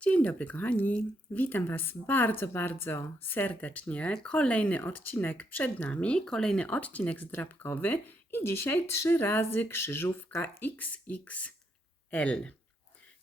Dzień dobry, kochani. Witam Was bardzo, bardzo serdecznie. Kolejny odcinek przed nami, kolejny odcinek zdrabkowy i dzisiaj trzy razy krzyżówka XXL.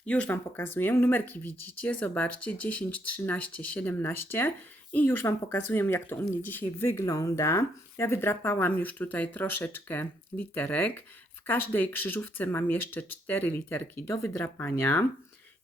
Już Wam pokazuję. Numerki widzicie, zobaczcie 10, 13, 17 i już Wam pokazuję, jak to u mnie dzisiaj wygląda. Ja wydrapałam już tutaj troszeczkę literek. W każdej krzyżówce mam jeszcze cztery literki do wydrapania.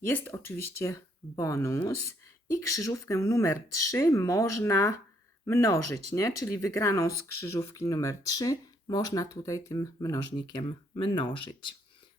Jest oczywiście bonus i krzyżówkę numer 3 można mnożyć, nie? Czyli wygraną z krzyżówki numer 3 można tutaj tym mnożnikiem mnożyć.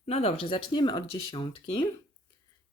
No dobrze, zaczniemy od dziesiątki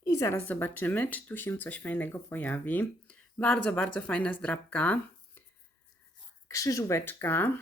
i zaraz zobaczymy, czy tu się coś fajnego pojawi. Bardzo, bardzo fajna zdrabka. Krzyżóweczka.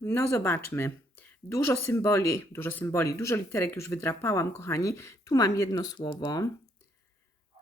No zobaczmy. Dużo symboli, dużo symboli, dużo literek już wydrapałam, kochani. Tu mam jedno słowo,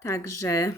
także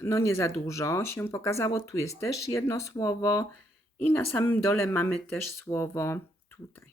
no nie za dużo się pokazało. Tu jest też jedno słowo i na samym dole mamy też słowo tutaj.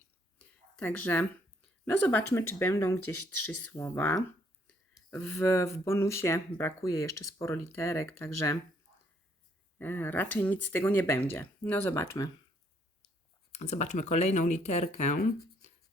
Także no zobaczmy, czy będą gdzieś trzy słowa. W, w bonusie brakuje jeszcze sporo literek, także e, raczej nic z tego nie będzie. No zobaczmy. Zobaczmy kolejną literkę.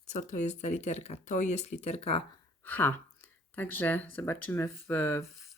Co to jest za literka? To jest literka H. Także zobaczymy w,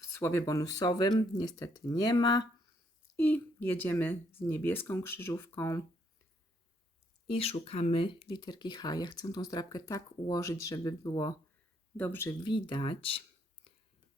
w słowie bonusowym. Niestety nie ma. I jedziemy z niebieską krzyżówką i szukamy literki H. Ja chcę tą zdrabkę tak ułożyć, żeby było dobrze widać.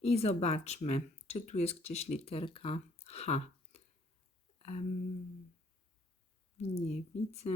I zobaczmy, czy tu jest gdzieś literka H. Um, nie widzę.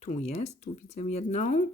Tu jest, tu widzę jedną.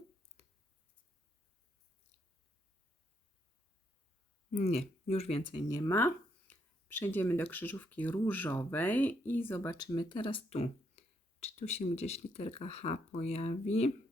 Nie, już więcej nie ma. Przejdziemy do krzyżówki różowej i zobaczymy teraz tu. Czy tu się gdzieś literka H pojawi?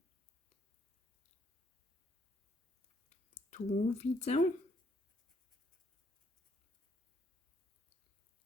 Tu widzę.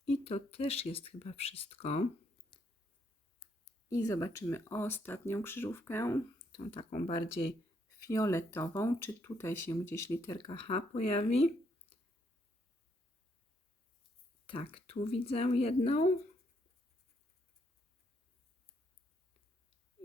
I to też jest chyba wszystko. I zobaczymy ostatnią krzyżówkę, tą taką bardziej fioletową. Czy tutaj się gdzieś literka H pojawi? Tak, tu widzę jedną.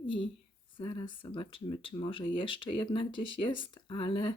I zaraz zobaczymy, czy może jeszcze jedna gdzieś jest, ale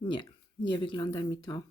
nie, nie wygląda mi to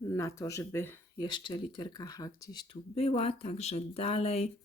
na to, żeby jeszcze literka H gdzieś tu była. Także dalej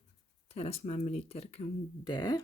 Teraz mamy literkę D.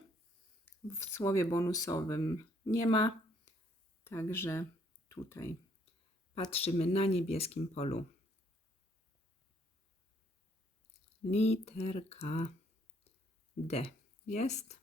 W słowie bonusowym nie ma, także tutaj patrzymy na niebieskim polu. Literka D jest.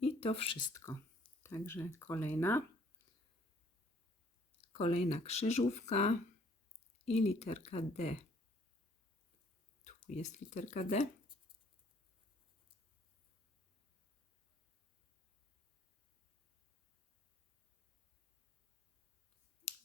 I to wszystko. Także kolejna. Kolejna krzyżówka i literka D. Tu jest literka D.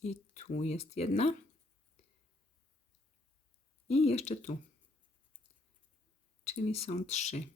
I tu jest jedna. I jeszcze tu. Czyli są trzy.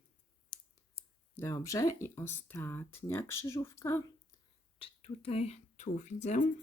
Dobrze. I ostatnia krzyżówka. Czy tutaj, tu widzę.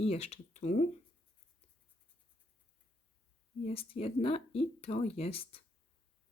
I jeszcze tu jest jedna i to jest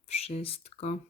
wszystko.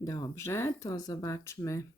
Dobrze, to zobaczmy.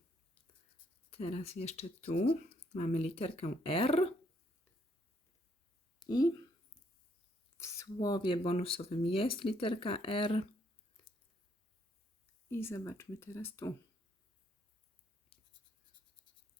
Teraz jeszcze tu mamy literkę R i w słowie bonusowym jest literka R. I zobaczmy teraz tu.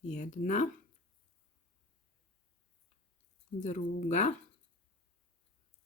Jedna druga,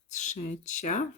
trzecia,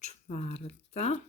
czwarta,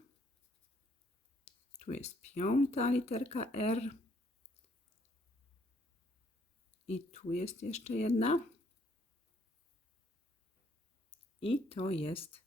tu jest piąta literka R i tu jest jeszcze jedna i to jest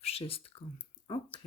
wszystko. Ok.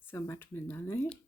Zobaczmy dalej.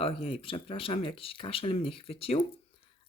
Ojej, przepraszam, jakiś kaszel mnie chwycił,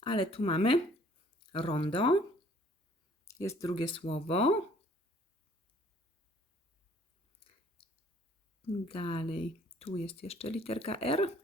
ale tu mamy rondo. Jest drugie słowo. Dalej, tu jest jeszcze literka R.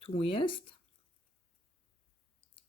Tu jest.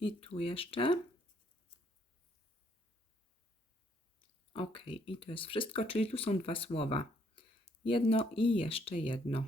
I tu jeszcze. Ok, i to jest wszystko, czyli tu są dwa słowa. Jedno i jeszcze jedno.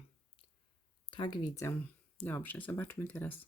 Tak widzę. Dobrze, zobaczmy teraz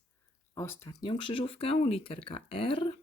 ostatnią krzyżówkę. Literka R.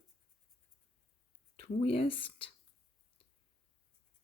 Tu jest.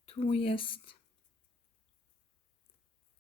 Tu jest.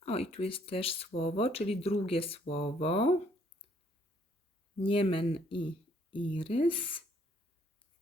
O, i tu jest też słowo, czyli drugie słowo. Niemen i irys.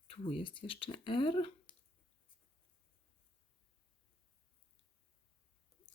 Tu jest jeszcze R.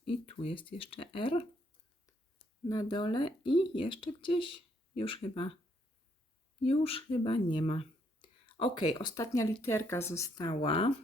I tu jest jeszcze R na dole i jeszcze gdzieś już chyba, już chyba nie ma. Ok, ostatnia literka została.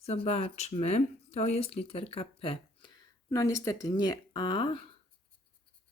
Zobaczmy, to jest literka P. No niestety nie A.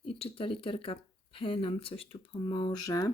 I czy ta literka P nam coś tu pomoże?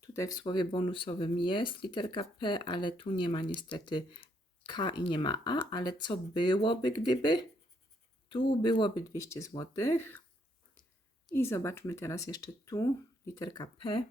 Tutaj w słowie bonusowym jest literka P, ale tu nie ma niestety K i nie ma A, ale co byłoby, gdyby? Tu byłoby 200 zł. I zobaczmy teraz jeszcze tu literka P.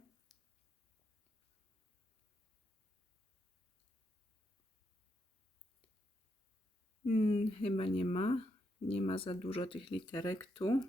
Hmm, chyba nie ma. Nie ma za dużo tych literek tu.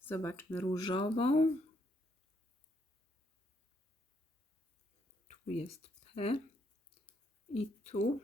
Zobaczmy różową. Tu jest P. I tu.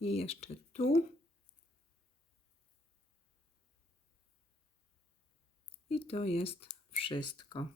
I jeszcze tu. I to jest wszystko.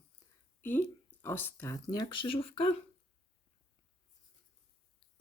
I ostatnia krzyżówka.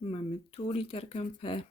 Mamy tu literkę P.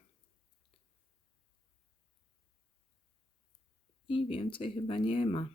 I więcej chyba nie ma.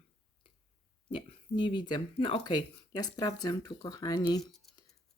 Nie, nie widzę. No ok, ja sprawdzę tu, kochani,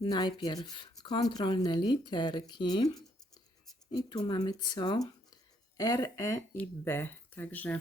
najpierw kontrolne literki. I tu mamy co? R, E i B. Także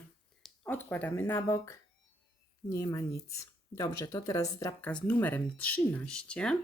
odkładamy na bok. Nie ma nic. Dobrze, to teraz zdrabka z numerem 13.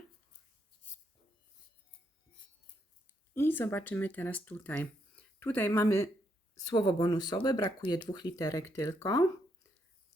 I zobaczymy teraz tutaj. Tutaj mamy słowo bonusowe, brakuje dwóch literek tylko.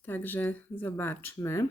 Także zobaczmy.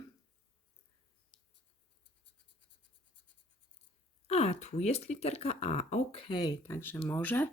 A, tu jest literka A. Ok, także może,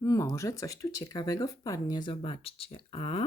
może coś tu ciekawego wpadnie. Zobaczcie. A.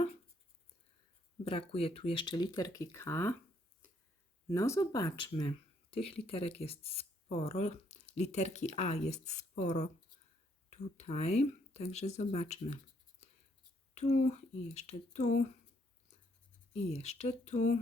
Brakuje tu jeszcze literki K. No zobaczmy. Tych literek jest sporo. Literki A jest sporo tutaj. Także zobaczmy. Tu i jeszcze tu. I jeszcze tu.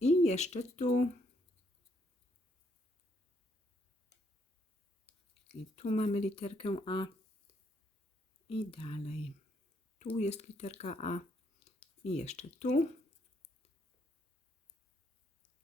I jeszcze tu. I tu mamy literkę A. I dalej. Tu jest literka A. I jeszcze tu.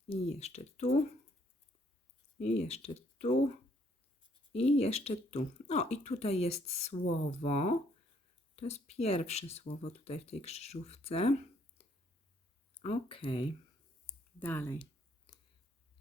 I jeszcze tu. I jeszcze tu. I jeszcze tu. O, i tutaj jest słowo. To jest pierwsze słowo tutaj w tej krzyżówce. Ok. Dalej.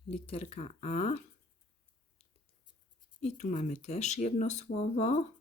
Literka A. I tu mamy też jedno słowo.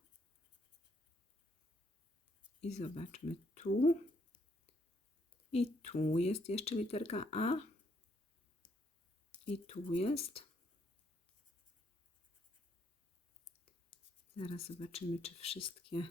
I zobaczmy tu. I tu jest jeszcze literka A. I tu jest. Zaraz zobaczymy, czy wszystkie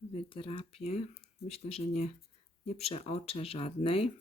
wydrapię. Myślę, że nie, nie przeoczę żadnej.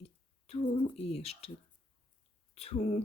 I tu, i jeszcze tu,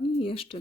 i jeszcze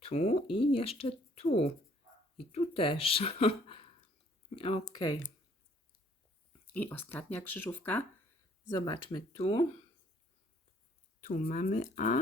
tu, i jeszcze tu. I tu też. ok. I ostatnia krzyżówka. Zobaczmy tu. Tu mamy A.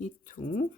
I tu.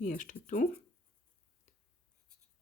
I jeszcze tu.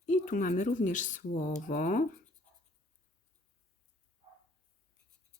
I tu mamy również słowo.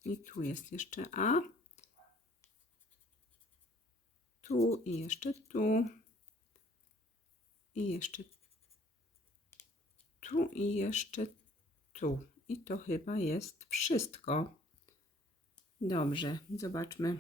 I tu jest jeszcze A. Tu i jeszcze tu. I jeszcze tu i jeszcze tu. I to chyba jest wszystko. Dobrze, zobaczmy.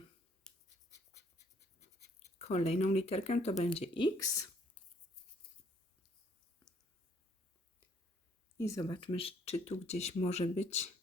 Kolejną literkę to będzie X. I zobaczmy, czy tu gdzieś może być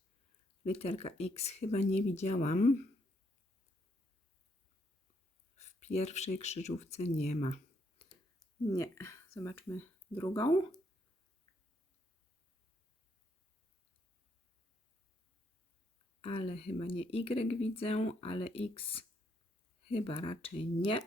literka X. Chyba nie widziałam. W pierwszej krzyżówce nie ma. Nie. Zobaczmy drugą. Ale chyba nie Y widzę, ale X chyba raczej nie.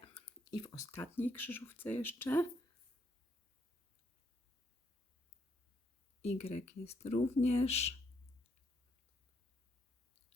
I w ostatniej krzyżówce jeszcze. Y jest również,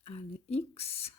ale X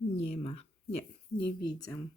nie ma. Nie, nie widzę.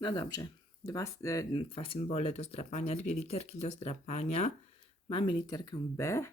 No dobrze, dwa, e, dwa symbole do zdrapania, dwie literki do zdrapania. Mamy literkę B.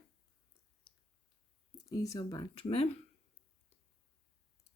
I zobaczmy,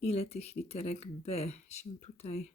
ile tych literek B się tutaj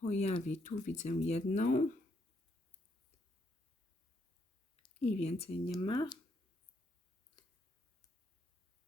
pojawi. Tu widzę jedną. I więcej nie ma.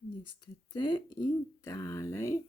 Niestety. I dalej.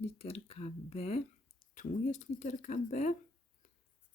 Literka B. Tu jest literka B.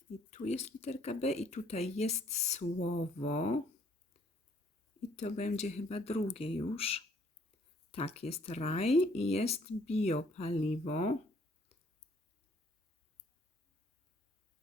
I tu jest literka B. I tutaj jest słowo. I to będzie chyba drugie już. Tak, jest raj i jest biopaliwo.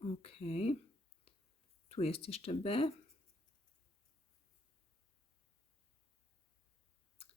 Ok. Tu jest jeszcze B.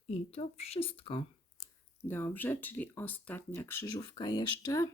I to wszystko. Dobrze, czyli ostatnia krzyżówka jeszcze.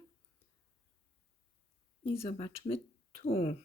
I zobaczmy tu.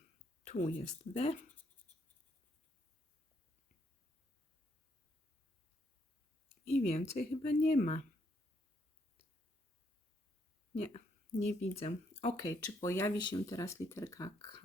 Tu jest B. I więcej chyba nie ma. Nie, nie widzę. Ok, czy pojawi się teraz literka K?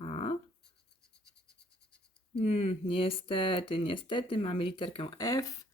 Hmm, niestety, niestety mamy literkę F.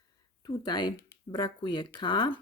Tutaj brakuje K.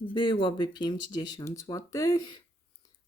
Byłoby 50 zł.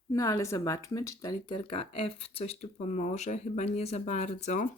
No ale zobaczmy, czy ta literka F coś tu pomoże. Chyba nie za bardzo.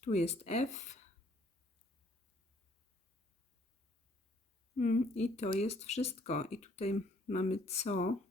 Tu jest F. Hmm, I to jest wszystko. I tutaj mamy co?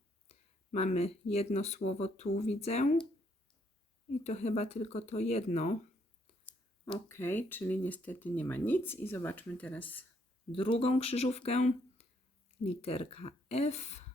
Mamy jedno słowo tu widzę. I to chyba tylko to jedno. Ok, czyli niestety nie ma nic. I zobaczmy teraz drugą krzyżówkę. Literka F.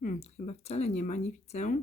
Hmm, chyba wcale nie ma, nie widzę.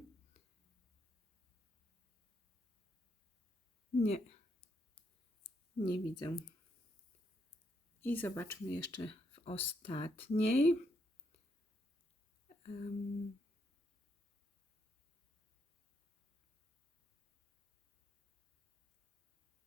Nie, nie widzę. I zobaczmy jeszcze w ostatniej.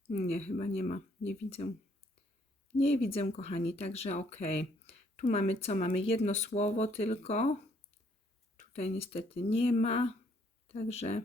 Nie, chyba nie ma. Nie widzę. Nie widzę, kochani, także ok. Tu mamy co? Mamy jedno słowo tylko. Tutaj niestety nie ma. Także,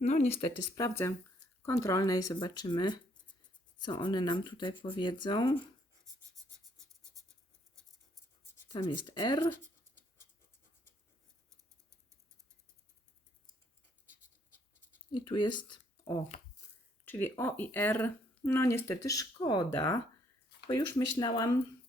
no niestety sprawdzę kontrolne i zobaczymy, co one nam tutaj powiedzą. Tam jest R. I tu jest O czyli O i R. No niestety szkoda, bo już myślałam,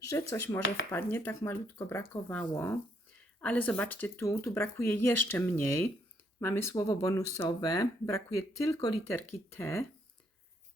że coś może wpadnie, tak malutko brakowało. Ale zobaczcie tu, tu brakuje jeszcze mniej. Mamy słowo bonusowe, brakuje tylko literki T.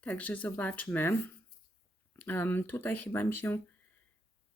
Także zobaczmy. Um, tutaj chyba mi się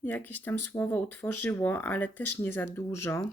jakieś tam słowo utworzyło, ale też nie za dużo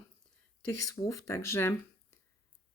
tych słów, także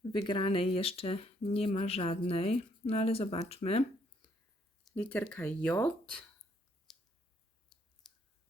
Wygranej jeszcze nie ma żadnej, no ale zobaczmy. Literka J.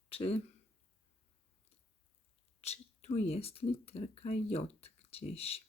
Czy, czy tu jest literka J gdzieś?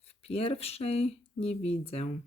W pierwszej nie widzę.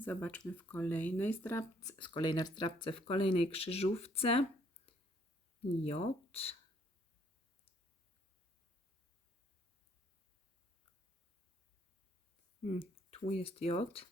Zobaczmy w kolejnej zdrabce, w kolejnej zdrabce, w kolejnej krzyżówce. J. Hmm, tu jest J.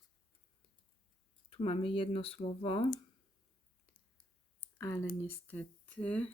Tu mamy jedno słowo, ale niestety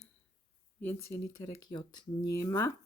więcej literek J nie ma.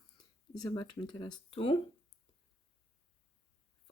I zobaczmy teraz tu.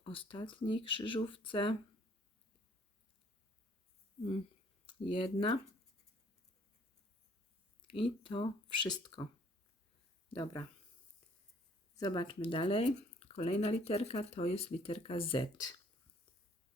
ostatniej krzyżówce. Mm, Jedna. I to wszystko. Dobra. Zobaczmy dalej. Kolejna literka to jest literka Z.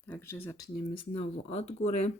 Także zaczniemy znowu od góry.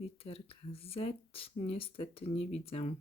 Literka Z. Niestety nie widzę.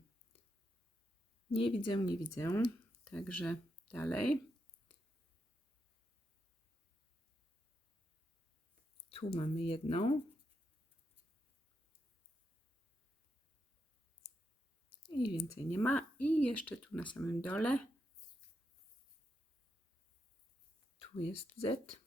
Nie widzę, nie widzę. Także dalej. Tu mamy jedną. I więcej nie ma. I jeszcze tu na samym dole. Tu jest Z.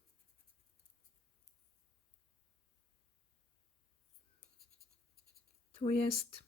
Tu jest.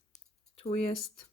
Tu jest.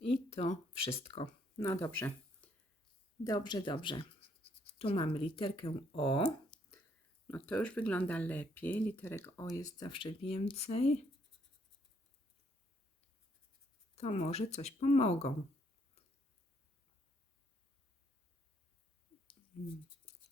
I to wszystko. No dobrze. Dobrze, dobrze. Tu mamy literkę O. No to już wygląda lepiej. Literek O jest zawsze więcej. To może coś pomogą. Mm,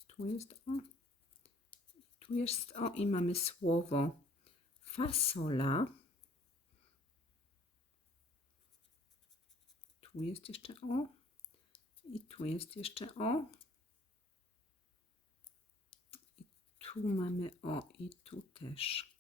Tu jest O. Tu jest O i mamy słowo fasola. Tu jest jeszcze O. I tu jest jeszcze O. I tu mamy O i tu też.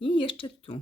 I jeszcze tu.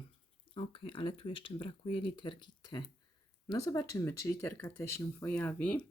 Ok, ale tu jeszcze brakuje literki T. No zobaczymy, czy literka T się pojawi.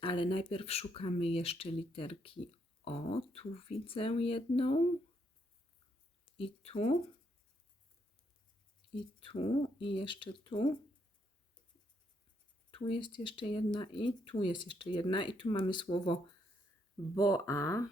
Ale najpierw szukamy jeszcze literki O. Tu widzę jedną. I tu. I tu. I jeszcze tu. Tu jest jeszcze jedna i tu jest jeszcze jedna. I tu mamy słowo boa.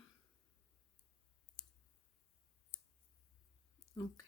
Ok.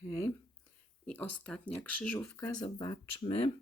I ostatnia krzyżówka. Zobaczmy.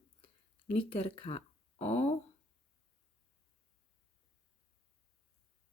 Literka O.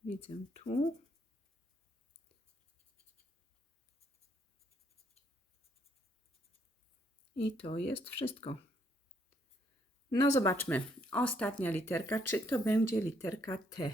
Widzę tu. I to jest wszystko. No zobaczmy. Ostatnia literka. Czy to będzie literka T?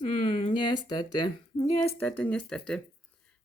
Mm, niestety, niestety, niestety.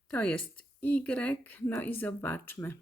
To jest Y. No i zobaczmy.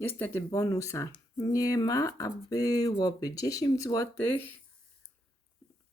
Niestety bonusa nie ma, a byłoby 10 zł.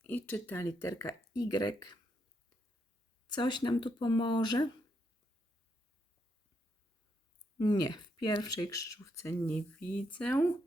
I czy ta literka Y coś nam tu pomoże? Nie, w pierwszej krzyżówce nie widzę.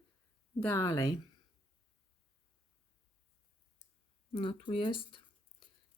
Dalej. No tu jest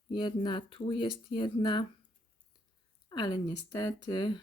jedna, tu jest jedna, ale niestety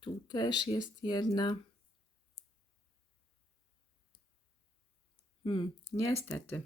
tu też jest jedna. Hmm, niestety.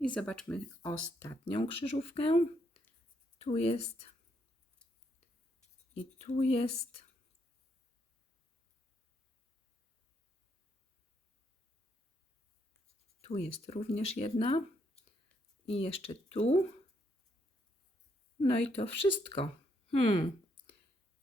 I zobaczmy ostatnią krzyżówkę. Tu jest i tu jest. Tu jest również jedna. I jeszcze tu. No i to wszystko. Hmm.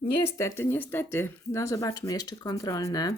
Niestety, niestety. No zobaczmy jeszcze kontrolne.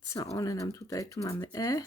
Co one nam tutaj? Tu mamy E.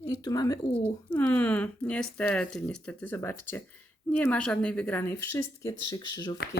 I tu mamy U. Hmm, niestety, niestety, zobaczcie. Nie ma żadnej wygranej. Wszystkie trzy krzyżówki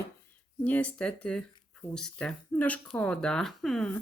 niestety puste. No szkoda. Hmm.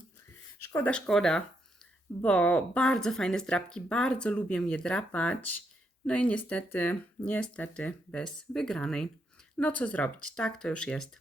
Szkoda, szkoda. Bo bardzo fajne zdrapki, bardzo lubię je drapać. No i niestety, niestety bez wygranej. No co zrobić? Tak to już jest.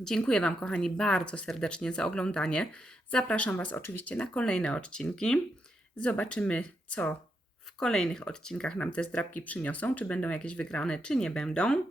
Dziękuję Wam, kochani, bardzo serdecznie za oglądanie. Zapraszam Was oczywiście na kolejne odcinki. Zobaczymy, co w kolejnych odcinkach nam te zdrapki przyniosą. Czy będą jakieś wygrane, czy nie będą.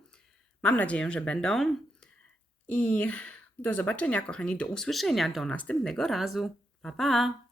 Mam nadzieję, że będą. I do zobaczenia, kochani, do usłyszenia, do następnego razu. Pa, pa!